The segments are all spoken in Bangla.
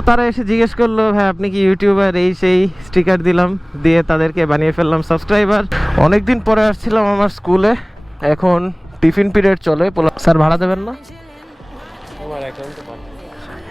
তো তারা এসে জিজ্ঞেস করল ভাই আপনি কি ইউটিউবার? এই সেই স্টিকার দিলাম দিয়ে তাদেরকে বানিয়ে ফেললাম সাবস্ক্রাইবার অনেকদিন পরে আসছিলাম আমার স্কুলে এখন টিফিন পিরিয়ড চলে। স্যার ভাড়া দেবেন না?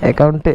অ্যাকাউন্টে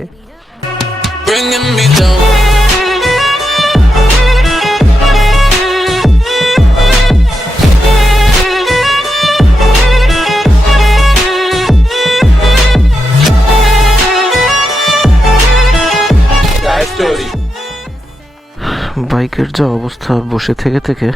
যা অবস্থা বসে থেকে থেকে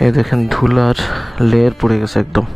এই দেখেন ধুলার লেয়ার পড়ে গেছে একদম।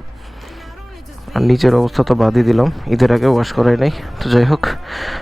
আর নিচের অবস্থা তো বাদই দিলাম, ঈদের আগে ওয়াশ করাই নাই। তো যাই হোক,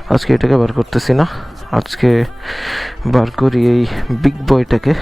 আজকে এটাকে বার করতেছি না। আজকে বার করি এই বিগ বয়টাকে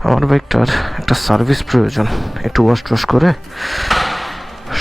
আমার বাইকটার একটা সার্ভিস প্রয়োজন, একটু ওয়াশ টশ করে।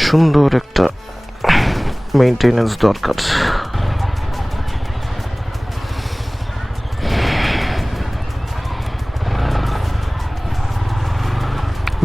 সুন্দর একটা মেনটেনেন্স দরকার।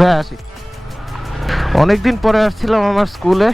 ভাই, আসি। অনেকদিন পরে আসছিলাম আমার স্কুলে।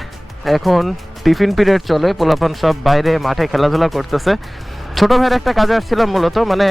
এখন টিফিন পিরিয়ড চলে, পোলাপান সব বাইরে মাঠে খেলাধুলা করতেছে। ছোট ভাইয়ের একটা কাজে আসছিলাম মূলত মানে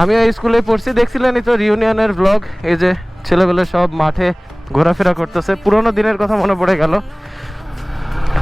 আমি ওই স্কুলে পড়ছি। দেখছিলেনই তো রিউনিয়নের ব্লগ এই যে ছেলেবেলে সব মাঠে ঘোরাফেরা করতেছে। পুরোনো দিনের কথা মনে পড়ে গেল।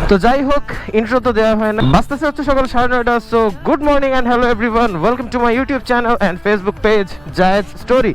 তো যাই হোক ইন্ট্রো তো দেওয়া হয় না। বাঁচতেছে হচ্ছে সকাল সাড়ে নয়টা so good morning and hello everyone welcome to my YouTube channel and Facebook page giant story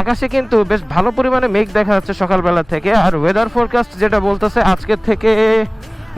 আকাশে কিন্তু বেশ ভালো পরিমাণে মেঘ দেখা যাচ্ছে সকালবেলা থেকে, আর ওয়েদার ফোরকাস্ট যেটা বলতেছে আজকের থেকে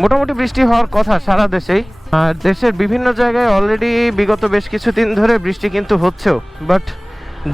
মোটামুটি বৃষ্টি হওয়ার কথা সারা দেশেই। আর দেশের বিভিন্ন জায়গায় অলরেডি বিগত বেশ কিছুদিন ধরে বৃষ্টি কিন্তু হচ্ছেও বাট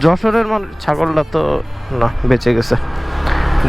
যশোরের মানুষ ছাগলটা তো না, বেঁচে গেছে।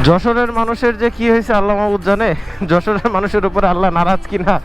যশোরের মানুষের যে কি হয়েছে আল্লাহ মাহবুদ জানে? যশোরের মানুষের উপর আল্লাহ নারাজ কিনা?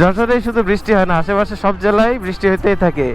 যশোরেই শুধু বৃষ্টি হয় না, আশেপাশে সব জেলায় বৃষ্টি হইতেই থাকে।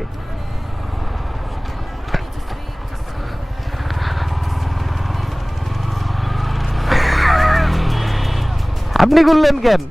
আপনি ঘুরলেন কেন?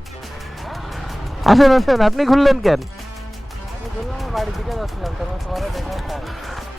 আসেন আসেন, আপনি ঘুরলেন কেন?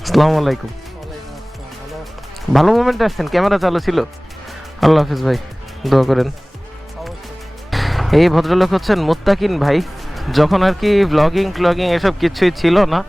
আসসালামু আলাইকুম। ভালো মোমেন্ট আসছেন ক্যামেরা চালু ছিল। আল্লাহ হাফিজ ভাই, দোয়া করেন। এই ভদ্রলোক হচ্ছেন মুত্তাকিন ভাই। যখন আর কি ব্লগিং ক্লগিং এসব কিছুই ছিল না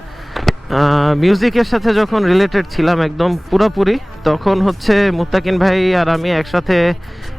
মিউজিকের সাথে যখন রিলেটেড ছিলাম একদম পুরোপুরি, তখন হচ্ছে মুত্তাকিন ভাই আর আমি একসাথে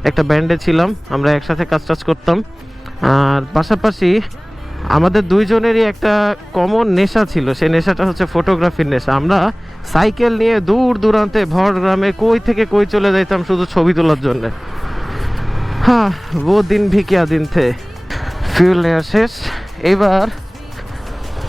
একটা ব্যান্ডে ছিলাম, আমরা একসাথে কাজ টাজ করতাম। আর পাশাপাশি আমাদের দুইজনেরই একটা কমন নেশা ছিল, সেই নেশাটা হচ্ছে ফটোগ্রাফির নেশা। আমরা সাইকেল নিয়ে দূর দূরান্তে ভর গ্রামে কই থেকে কই চলে যাইতাম শুধু ছবি তোলার জন্য। হ্যাঁ ও দিন ভিকিয়া দিন থে ফিউল নেওয়া শেষ। এবার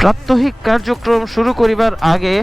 প্রাত্যহিক কার্যক্রম শুরু করিবার আগে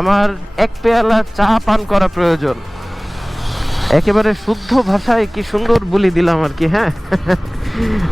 আমার এক পেয়ালা চা পান করা প্রয়োজন। একেবারে শুদ্ধ ভাষায় কি সুন্দর বলি দিলাম আর কি হ্যাঁ?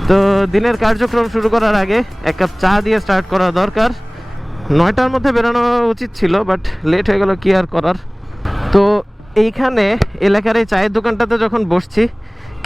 তো দিনের কার্যক্রম শুরু করার আগে এক কাপ চা দিয়ে স্টার্ট করা দরকার। নয়টার মধ্যে বেরোনো উচিত ছিল বাট লেট হয়ে গেল, কি আর করার? তো এইখানে এলাকার এই চায়ের দোকানটাতে যখন বসছি,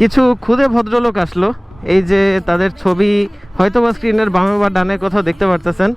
কিছু খুদে ভদ্রলোক আসলো। এই যে তাদের ছবি হয়তো বা স্ক্রিনের বামে বা ডানে কোথাও দেখতে পারতেছেন।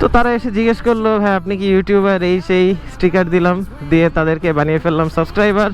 তো তারা এসে জিজ্ঞেস করল, ভাই, আপনি কি ইউটিউবার? এই সেই স্টিকার দিলাম, দিয়ে তাদেরকে বানিয়ে ফেললাম subscriber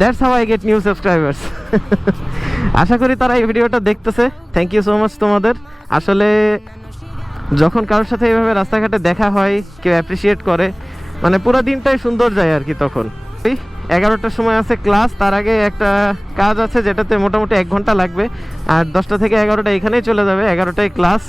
that's how I get new subscribers আশা করি তারা এই ভিডিওটা দেখতেছে। থ্যাংক ইউ সো মাচ তোমাদের। আসলে যখন কারোর সাথে এইভাবে রাস্তাঘাটে দেখা হয়, কেউ অ্যাপ্রিসিয়েট করে মানে পুরো দিনটাই সুন্দর যায় আর কি তখন। এই এগারোটার সময় আছে ক্লাস তার আগে একটা কাজ আছে যেটাতে মোটামুটি এক ঘণ্টা লাগবে। আর দশটা থেকে এগারোটা এখানেই চলে যাবে, এগারোটায় class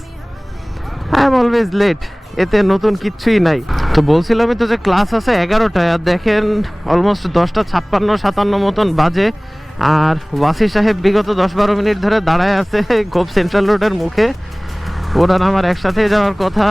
I am always late এতে নতুন কিচ্ছুই নাই। তো বলছিলামই তো যে ক্লাস আছে এগারোটায়, আর দেখেন অলমোস্ট দশটা ছাপ্পান্ন, সাতান্ন মতন বাজে, আর ওয়াসি সাহেব বিগত দশ বারো মিনিট ধরে দাঁড়ায় আছে গোপ সেন্ট্রাল রোডের মুখে। ওরা আমার একসাথে যাওয়ার কথা।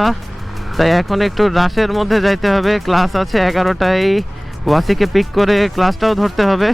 তাই এখন একটু রাশের মধ্যে যাইতে হবে। ক্লাস আছে এগারোটায়, ওয়াসিকে পিক করে ক্লাসটাও ধরতে হবে।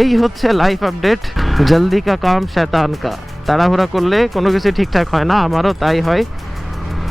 এই হচ্ছে লাইফ আপডেট জলদি কা কাম শैतान কা। তাড়াহুড়া করলে কোনো কিছু ঠিকঠাক হয় না, আমারও তাই হয়।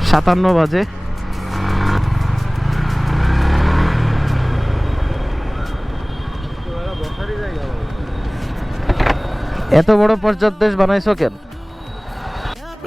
সাতান্ন বাজে। এত বড় পর্যাপ্ত দেশ বানাইছো কেন?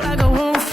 Like a wolf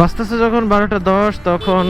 বাঁচতেছে যখন বারোটা দশ, তখন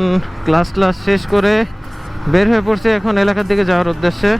ক্লাস ক্লাস শেষ করে বের হয়ে পড়ছে এখন এলাকার দিকে যাওয়ার উদ্দেশ্যে।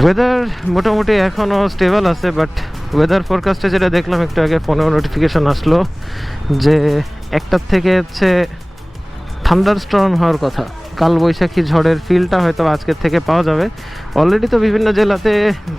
ওয়েদার মোটামুটি এখনও স্টেবল আছে বাট ওয়েদার ফোরকাস্টে যেটা দেখলাম একটু আগে ফোনেও নোটিফিকেশন আসলো যে একটার থেকে হচ্ছে থান্ডার স্টর্ম হওয়ার কথা। কাল বৈশাখী ঝড়ের ফিলটা হয়তো আজকের থেকে পাওয়া যাবে। অলরেডি তো বিভিন্ন জেলাতে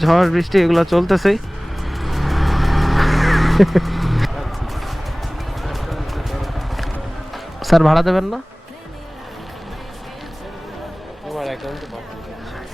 ঝড়, বৃষ্টি এগুলো চলতেছেই। স্যার ভাড়া দেবেন না?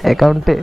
অ্যাকাউন্টে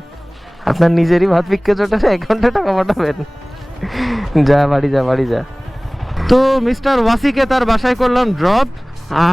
আপনার নিজেরই ভাত বিক্রি জোটে অ্যাকাউন্টে টাকা পাঠাবেন? যা বাড়ি যা বাড়ি যা। তো মিস্টার ওয়াসিকে তার বাসায় করলাম ড্রপ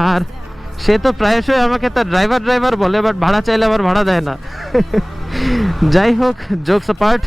আর সে তো প্রায়শই আমাকে তার ড্রাইভার ড্রাইভার বলে বাট ভাড়া চাইলে আবার ভাড়া দেয় না। যাই হোক জোকস পার্ট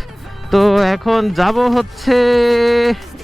তো এখন যাব হচ্ছে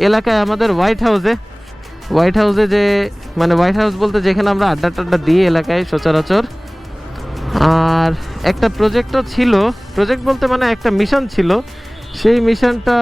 এলাকায় আমাদের হোয়াইট হাউসে হোয়াইট হাউসে যে মানে হোয়াইট হাউস বলতে যেখানে আমরা আড্ডা টাড্ডা দিই এলাকায় সচরাচর, আর একটা প্রজেক্টও ছিল প্রজেক্ট বলতে মানে একটা মিশন ছিল। সেই মিশনটা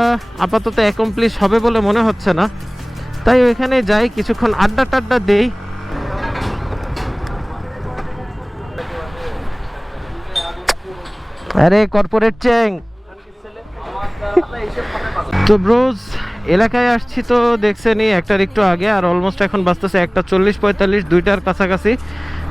আপাতত অ্যাকমপ্লিশ হবে বলে মনে হচ্ছে না। তাই ওইখানে যাই, কিছুক্ষণ আড্ডা টাড্ডা দেই। আরে কর্পোরেট চ্যাং! তো ব্রোজ এলাকায় আসছি তো দেখছেনই একটার একটু আগে, আর অলমোস্ট এখন বাঁচতেছে একটা চল্লিশ পঁয়তাল্লিশ, দুইটার কাছাকাছি।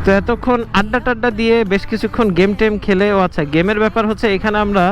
তো এতক্ষণ আড্ডা টাড্ডা দিয়ে বেশ কিছুক্ষণ গেম টেম খেলে, ও আচ্ছা গেমের ব্যাপার হচ্ছে এখানে আমরা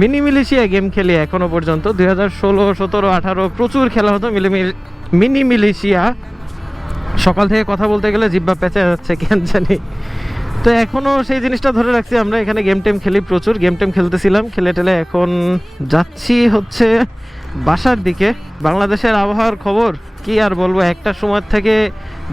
মিনি মিলিশিয়া গেম খেলি এখনও পর্যন্ত। দুই হাজার ষোলো, সতেরো, আঠারো, প্রচুর খেলা হতো মিলি মিনি মিলিশিয়া সকাল থেকে কথা বলতে গেলে জিব্বা পেঁচে যাচ্ছে, কেন জানি। তো এখনও সেই জিনিসটা ধরে রাখছি, আমরা এখানে গেম টেম খেলি প্রচুর গেম টেম খেলতেছিলাম, খেলে টেলে এখন যাচ্ছি হচ্ছে বাসার দিকে। বাংলাদেশের আবহাওয়ার খবর, কি আর বলব, একটা সময় থেকে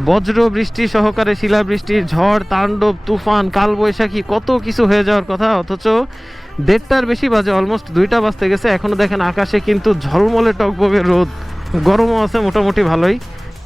বজ্র বৃষ্টি সহকারে শিলাবৃষ্টি, ঝড়, তাণ্ডব, তুফান, কালবৈশাখী, কত কিছু হয়ে যাওয়ার কথা, অথচ দেড়টার বেশি বাজে অলমোস্ট দুইটা বাজতে গেছে। এখনও দেখেন আকাশে কিন্তু ঝলমলে টকবগে রোদ, গরমও আছে মোটামুটি ভালোই।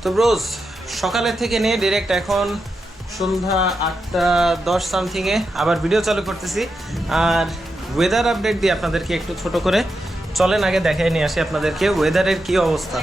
তো রোজ সকালের থেকে নিয়ে ডিরেক্ট এখন সন্ধ্যা আটটা দশ সামথিংয়ে আবার ভিডিও চালু করতেছি। আর ওয়েদার আপডেট দিয়ে আপনাদেরকে একটু ছোট করে চলেন, আগে দেখাই নিয়ে আসি আপনাদেরকে ওয়েদারের কি অবস্থা।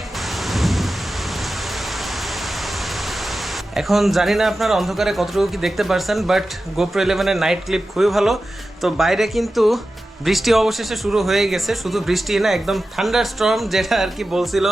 এখন জানি না আপনার অন্ধকারে কতটুকু কি দেখতে পারছেন বাট গোপ্রো ইলেভেনের নাইট ক্লিপ খুবই ভালো। তো বাইরে কিন্তু বৃষ্টি অবশেষে শুরু হয়ে গেছে, শুধু বৃষ্টি না, একদম থান্ডার স্টর্ম যেটা আর কি বলছিল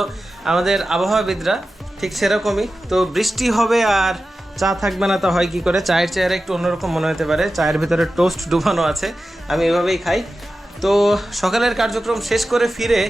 আমাদের আবহাওয়াবিদরা, ঠিক সেরকমই। তো বৃষ্টি হবে আর চা থাকবে না তা হয় কি করে? চায়ের চেয়ারে একটু অন্যরকম মনে হতে পারে। চায়ের ভিতরে টোস্ট ডুবানো আছে। আমি এভাবেই খাই। তো সকালের কার্যক্রম শেষ করে ফিরে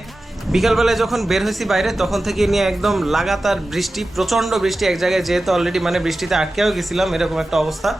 বিকালবেলায় যখন বের হয়েছি বাইরে, তখন থেকে নিয়ে একদম লাগাতার বৃষ্টি, প্রচণ্ড বৃষ্টি এক জায়গায়, যেহেতু অলরেডি মানে বৃষ্টিতে আটকেও গেছিলাম, এরকম একটা অবস্থা।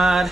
আর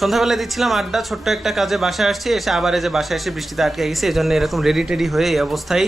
সন্ধ্যাবেলায় দিচ্ছিলাম আড্ডা, ছোট্ট একটা কাজে বাসায় আসছি, এসে আবার যে বাসায় এসে বৃষ্টিতে আটকে গেছে এই জন্য এরকম রেডি টেডি হয়ে এই অবস্থায়।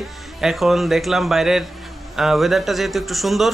এখন দেখলাম বাইরের ওয়েদারটা যেহেতু একটু সুন্দর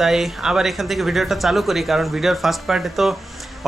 তাই আবার এখান থেকে ভিডিওটা চালু করি, কারণ ভিডিওর ফার্স্ট পার্টে তো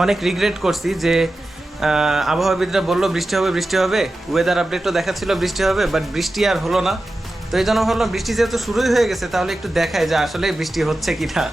অনেক রিগ্রেট করছি যে আবহাওয়াবিদরা বলল বৃষ্টি হবে বৃষ্টি হবে। ওয়েদার আপডেটও দেখাচ্ছিল বৃষ্টি হবে বাট বৃষ্টি আর হলো না। তো এই জন্য ভাবলাম বৃষ্টি যেহেতু শুরুই হয়ে গেছে, তাহলে একটু দেখায় যে আসলে বৃষ্টি হচ্ছে কি না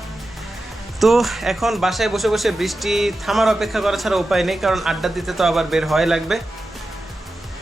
তো এখন বাসায় বসে বসে বৃষ্টি থামার অপেক্ষা করা ছাড়া উপায় নেই, কারণ আড্ডা দিতে তো আবার বের হয় লাগবে।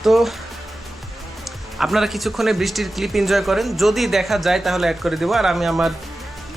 তো আপনারা কিছুক্ষণে বৃষ্টির ক্লিপ এনজয় করেন। যদি দেখা যায় তাহলে অ্যাড করে দেবো, আর আমি আমার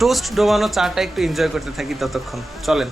টোস্ট ডোবানো চাটা একটু এনজয় করতে থাকি ততক্ষণ। চলেন.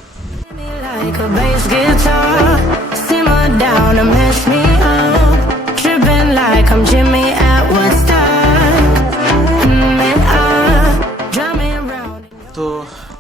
তো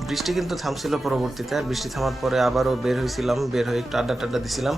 বৃষ্টি কিন্তু থামছিল পরবর্তীতে, আর বৃষ্টি থামার পরে আবারও বের হয়েছিলাম বের হয়ে একটু আড্ডা টাড্ডা দিছিলাম।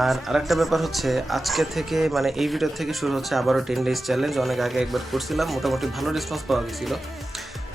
আর আরেকটা ব্যাপার হচ্ছে, আজকে থেকে মানে এই ভিডিও থেকে শুরু হচ্ছে আবারও টেন ডেজ চ্যালেঞ্জ অনেক আগে একবার করছিলাম, মোটামুটি ভালো রেসপন্স পাওয়া গেছিল।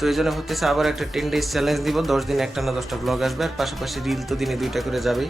তো এই জন্য হতেছে আবার একটা টেন ডেজ চ্যালেঞ্জ দিব, দশ দিন একটা না দশটা ব্লগ আসবে, আর পাশাপাশি রিল তো দিনে দুইটা করে যাবেই।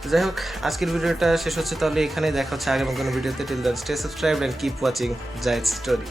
তো যাই হোক, আজকের ভিডিওটা শেষ হচ্ছে, তাহলে এখানেই দেখা হচ্ছে আগে কোনো ভিডিওতে। Till then stay subscribe and keep watching giant story